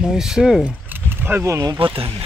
나이스. 8번 못 봤다 했네.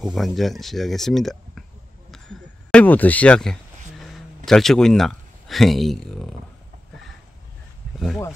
후반전 시작했습니다. 5부터 시작해. 잘 치고 있나? 이거. 어.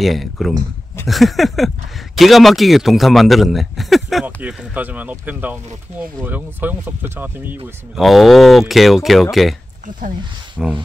예, 그럼. 기가 막히게 동탄 만들었네. 기가 막히게 동타지만 업앤다운으로 통업으로 형, 서용석 최창하팀이 이기고 있습니다. 오, 오케이, 네, 오케이, 오케이. 그렇다네요. 어. 음.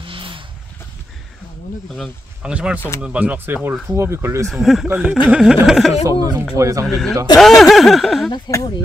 방심할 수 없는 마지막 세 홀, 후업이 걸려있으면 끝까지 방심할 수 없는 승부가 예상됩니다. 마지막 세월이.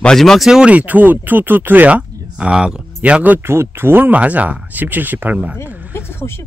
마지막 세월이 투 투투야? 아, 그, 야, 그 두, 두 홀 맞아. 17, 18만. 네, 그래서 10,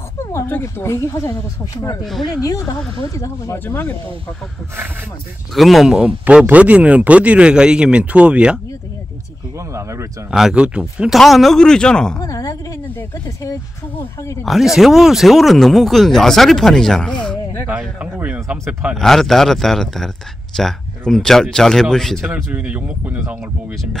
너무 갑자기 또 네 얘기하자냐고 소심하대. 그래, 원래 니어도 하고 버디도 하고 마지막에 또 가깝고 가깝면 그 뭐, 뭐, 버, 버디는 버디로 해가 이기면 투업이야? 니어도 해야 되지. 그거는 안 하기로 했잖아. 아 그것도 다 안 하기로 했잖아. 그건 안 하기로 했는데 끝에 세월 푸고 하게 됐 아니 세월 세월은 너무 그 아사리판이잖아. 네. 내가 한국에 있는 3세판이 알았다 알았다 알았다 알았다. 자 그럼 잘 잘 해봅시다. 채널 주인이 욕 먹고 있는 상황을 보고 계십니다.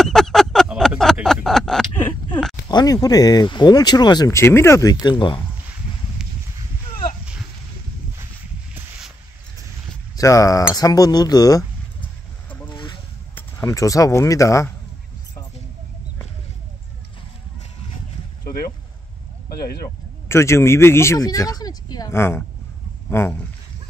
아마 편집될 텐데. 아니, 그래. 공을 치러 갔으면 재미라도 있던가. 자, 3번 우드. 한번 조사 봅니다. 저도요? 아직 아니죠? 저 지금 220 있죠? 지나가시면 찍기야. 어, 어.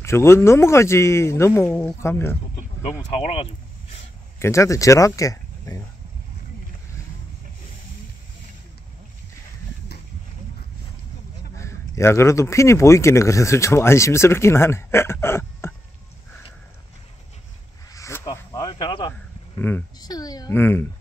저거 넘어가지, 넘어가면. 또 너무 사고라 가지고. 괜찮다, 전화할게. 내가. 야, 그래도 핀이 보이기는 그래도 좀 안심스럽긴 하네. 됐다. 마음이 편하다. 음, 추천해요. 음.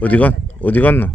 어디 간, 어디 갔나?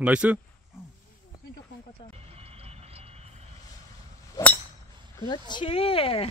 나이스. 왼쪽 방 가자. 그렇지.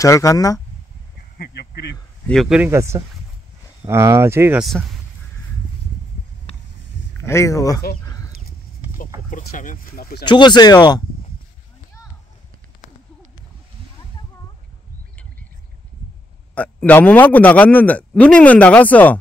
잘 갔나? 옆그린. 옆그림 갔어? 아, 저기 갔어? 아이고, 않아. 죽었어요. 아, 나무 맞고 나갔는데, 누님은 나갔어.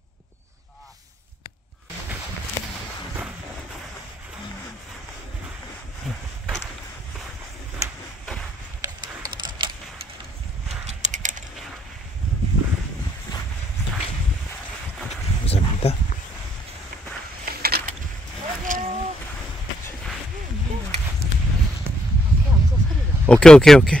오케이, 오케이, 오케이.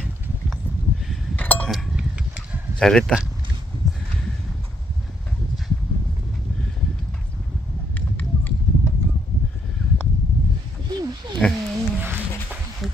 아, 잘했다.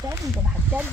짧은 거 맞잖아.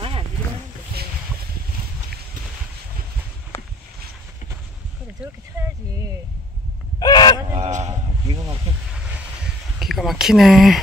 말안. 그래, 저렇게 쳐야지. 아, 막혀. 기가 막히네.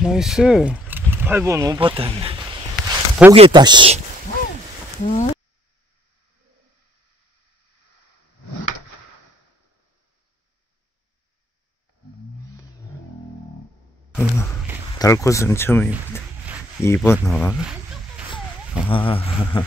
나이스. 8번 못 봤다 했네. 보겠다, 씨. 어, 달코스는 처음입니다. 2번 홀. 아,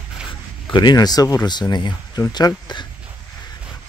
그린을 서브로 쓰네요. 좀 짧다.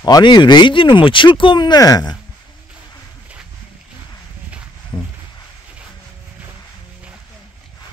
아니, 레이디는 뭐 칠 거 없네.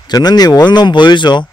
전원님 원룸 보여줘.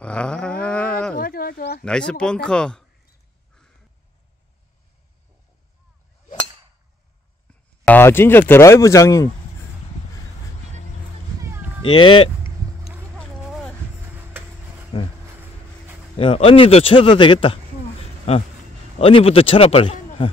아, 나이스 벙커. 아, 진짜 드라이브 장인. 예. 응. 야, 언니도 쳐도 되겠다. 어. 언니부터 쳐라, 빨리. 어.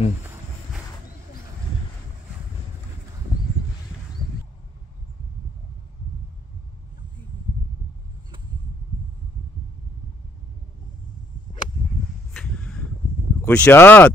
응. 굿샷.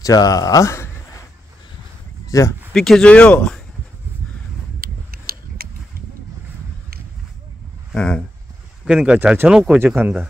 자, 자, 비켜줘요. 예. 그러니까 잘 쳐놓고 적한다.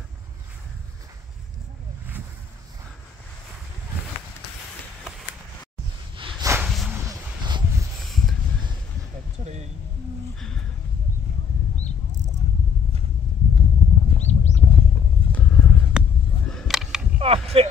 차례.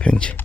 평지.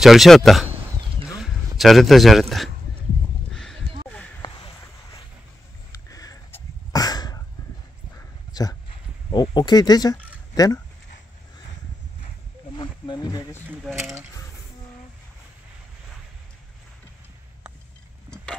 잘 쉬었다. 잘했다, 잘했다. 자, 오, 오케이, 되죠? 되나? 한번 나누겠습니다.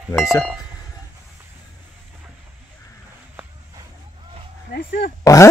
나이스. 나이스. 와,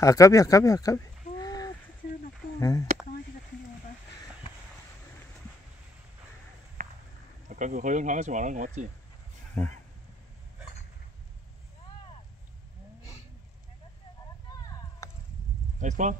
아깝이, 아깝이, 아깝이. 진짜 나쁘. 예. 강아지 같은 경우가. 아까 그 허영 강아지 말하는 거 맞지? 나이스 파?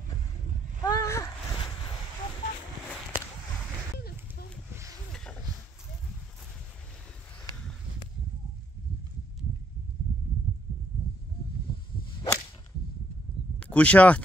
굿샷.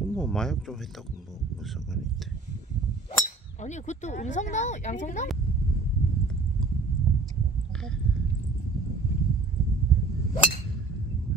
뭐 마약 좀 했다고 뭐 무슨 상관이 있대. 아니 그것도 음성나무, 양성나무.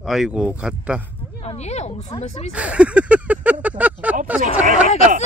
아이고 갔다. 아니에요. 무슨 말씀이세요? 앞으로 잘 갔다.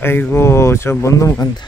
아이고 저 못 넘어간다.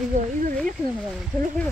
이거 이걸 이렇게 넘어가면 절로 흘러.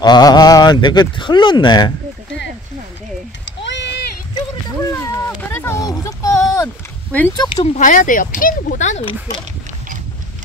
아 내가 흘렀네. 그러니까 그렇게 치면 안 돼. 거의 이쪽으로 좀 흘러요. 그래서 무조건 왼쪽 좀 봐야 돼요. 핀보다는 왼쪽.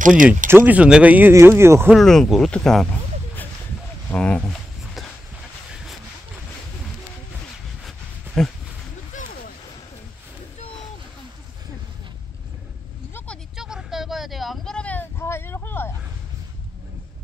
근데 저기서 내가 이, 여기 흐르는 걸 어떻게 알아? 어. 무조건 이쪽으로 떨궈야 돼요. 안 그러면 다 일로 흘러요.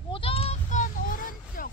무조건 오른쪽 구름지 방향에서.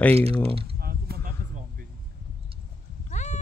아이고.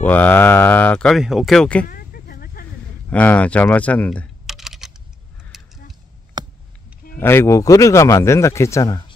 아와 까비 오케이 오케이. 아잘 맞췄는데. 아이고 걸어가면 안 된다 했잖아.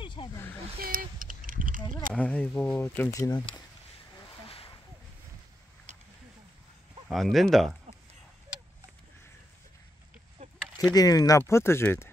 아이고 좀 지난. 안 된다. 캐디님 나 퍼터 줘야 돼.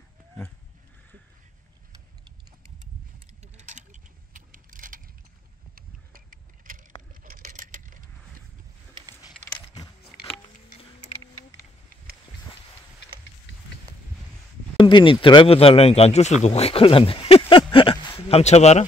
현빈이 드라이브 달라니까 안 줄 수도 없고 큰일 났네. 한번 쳐봐라.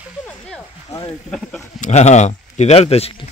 아, 기다렸다 시켜.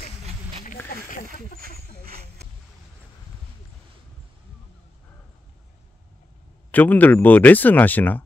저분들 뭐 레슨 하시나?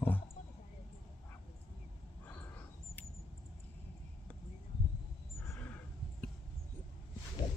어.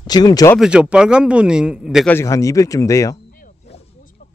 지금 저 앞에 저 빨간 분인 데까지 한 200쯤 돼요?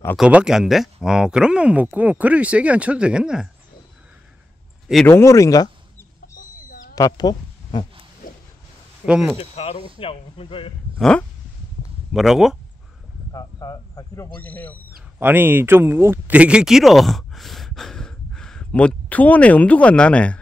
아, 그거밖에 안 돼? 어, 그러면 뭐, 그, 그렇게 세게 안 쳐도 되겠네. 이 롱홀인가? 바포? 어. 그럼, 뭐- 다 그냥 먹는 거예요. 어? 뭐라고? 다, 다, 다 길어 보이긴 해요. 아니, 좀, 욱 되게 길어. 뭐, 투혼의 음도가 안 나네.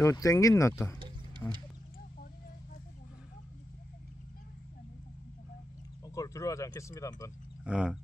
저 땡긴다 또. 벙커를 두려워하지 않겠습니다, 한번. 어.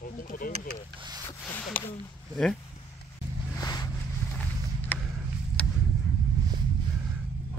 어, 벙커 너무 무서워. 예?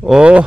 어,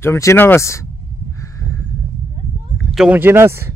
좀 지나갔어. 조금 지났어.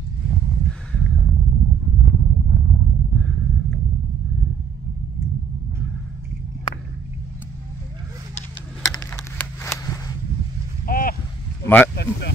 마,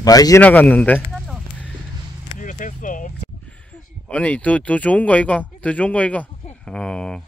많이 지나갔는데. 아니 더 더 좋은 거 이거 더 좋은 거 이거 어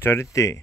잘했디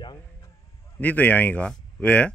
양. 니도 양이가? 왜